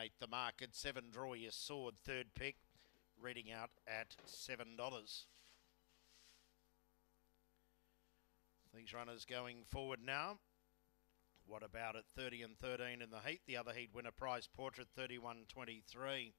estimate the market. Seven draw your sword, third pick, reading out at seven dollars. These runners going forward now. What about at 30 and 13 in the heat? The other heat winner prize portrait 31.23.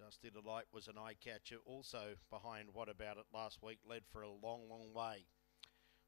Dusty Delight was an eye catcher also behind What About It last week, led for a long, long way.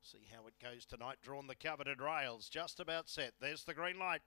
See how it goes tonight. Drawn the coveted rails, just about set. There's the green light.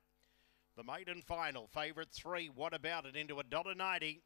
The maiden final, favourite three. What about it into a dollar ninety?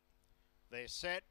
They're set.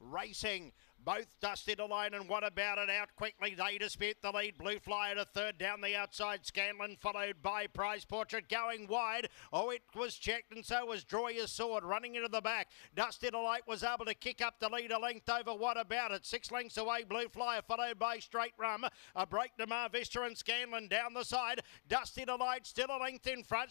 Racing, both Dusty Delight and What About It out quickly. They dispute the lead. Blue Flyer to third down the outside. Scanlon followed by Prize Portrait going wide. Oh, it was checked and so was Your Sword running into the back. Dusty Delight was able to kick up the lead a length over What About It. Six lengths away. Blue Flyer followed by Straight Rum. A break to Mar Vista and Scanlon down the side. Dusty Delight still a length in front.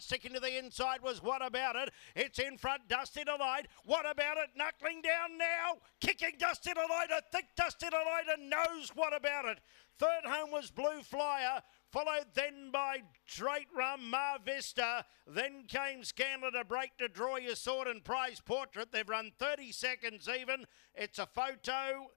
Sticking to the inside was What About It. It's in front. Dusty Delight. What About It? Knuckling down now. Kicking Dusty Delight. I think Dusty Delight knows what about it. Third home was Blue Flyer. Followed then by Straight Rum, Mar Vista. Then came Scanlon to break to draw your sword and prize portrait. They've run 30 seconds even. It's a photo.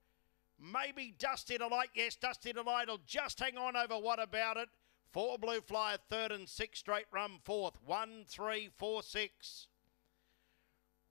Maybe Dusty Delight. Yes, Dusty Delight will just hang on over what about it. Four Blue Flyer third and six Straight Rum fourth. One, three, four, six.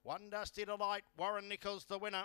One Dusty Delight. Warren Nichols the winner.